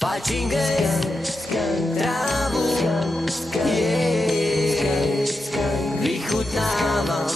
Fajčinge, trávu, yeah. Vychutnávam,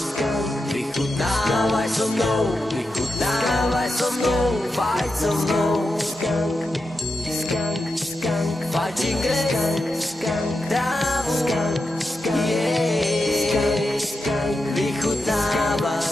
vychutnávaj so mnou, vychutnávaj so mnou, fajč so mnou. Fajčinge, trávu, yeah. Vychutnávam,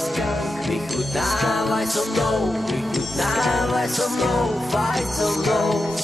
vychutnávaj so mnou, vychutnávaj so mnou, fajč so mnou.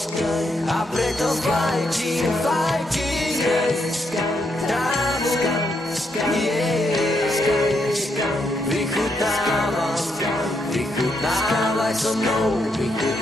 vai ou não,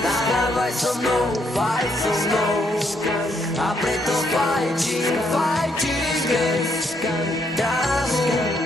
nada vai ou não, faz ou não. A preto fighting, fighting game, davo, yeah.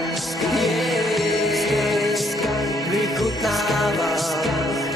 Recutava,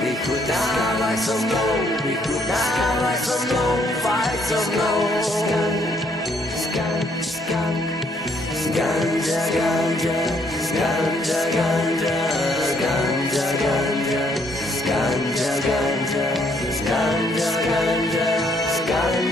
recutava, vai some no, nada vai ou não. Ganja, ganja.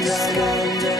Ganja, ganja,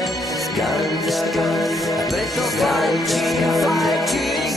ganja, ganja. Preto fajčím, fajčím,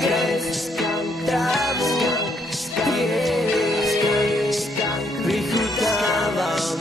trávu, yeah. Vychutávam,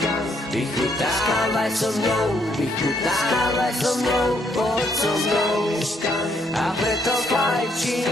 vychutávaj so mnou, vychutávaj so mnou, poď so mnou. A preto trávu,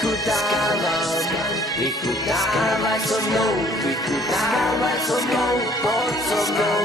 Vychutávam, vychutávaj so mnou, vychutávaj so mnou, poď so mnou.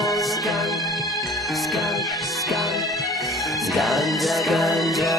Ganja, ganja,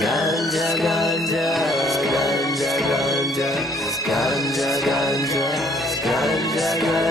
ganja, ganja, ganja, ganja, ganja, ganja, ganja, ganja, ganja,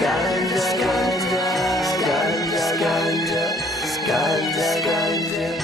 ganja, ganja, ganja, ganja, ganja,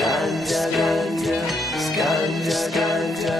Skanda, Skanda, Skanda, Skanda,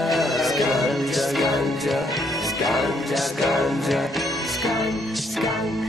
Skanda, Skanda, Skanda, Skanda, Skunk, Skunk,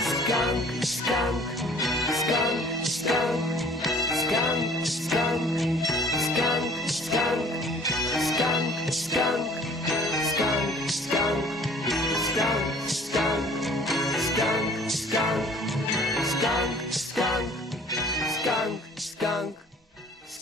Skunk, Skunk, Skunk, Skunk, Skunk, Skunk.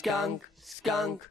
Skunk, skunk,